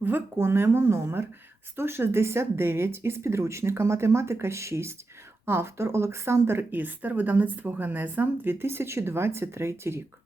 Виконуємо номер 169 із підручника Математика 6, автор Олександр Істер, видавництво Генеза, 2023 рік.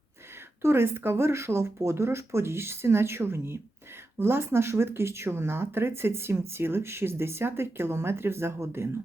Туристка вирушила в подорож по річці на човні. Власна швидкість човна 37,6 км за годину,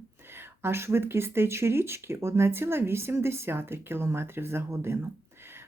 а швидкість течії річки 1,8 км за годину.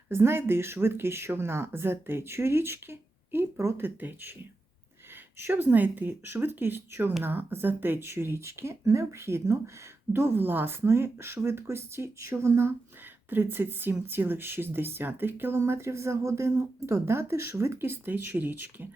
Знайди швидкість човна за течією річки і проти течії. Щоб знайти швидкість човна за течією річки, необхідно до власної швидкості човна 37,6 км за годину додати швидкість течії річки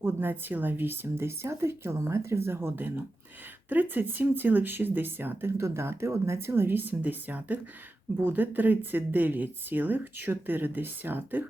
1,8 км за годину. 37,6 додати 1,8 буде 39,4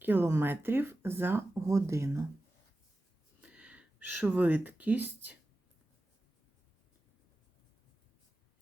км за годину. Швидкість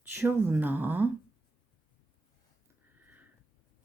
човна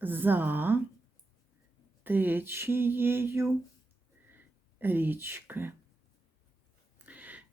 за течією річки.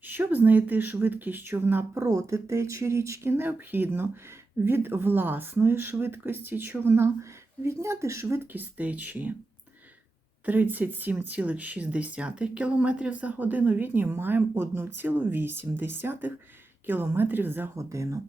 Щоб знайти швидкість човна проти течії річки, необхідно від власної швидкості човна відняти швидкість течії. 37,6 км за годину віднімаємо 1,8 км за годину.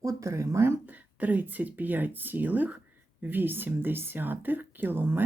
Отримаємо 35,8 км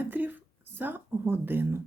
за годину.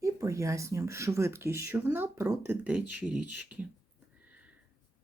І пояснюємо швидкість човна проти течії річки.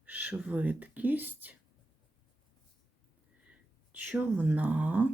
Швидкість човна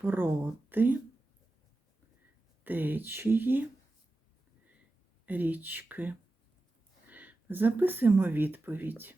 проти течії річки. Записуємо відповідь.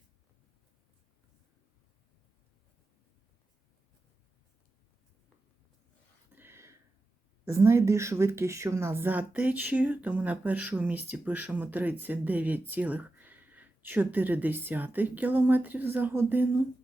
Знайди швидкість човна за течією, тому на першому місці пишемо 39,4 км за годину.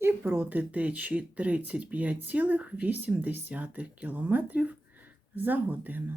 І проти течії 35,8 км за годину.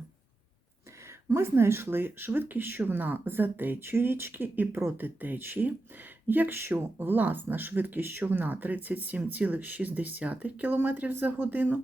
Ми знайшли швидкість човна за течією річки і проти течії. Якщо власна швидкість човна 37,6 км за годину,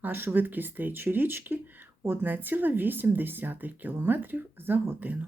а швидкість течії річки 1,8 км за годину.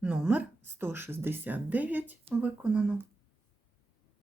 Номер 169 виконано.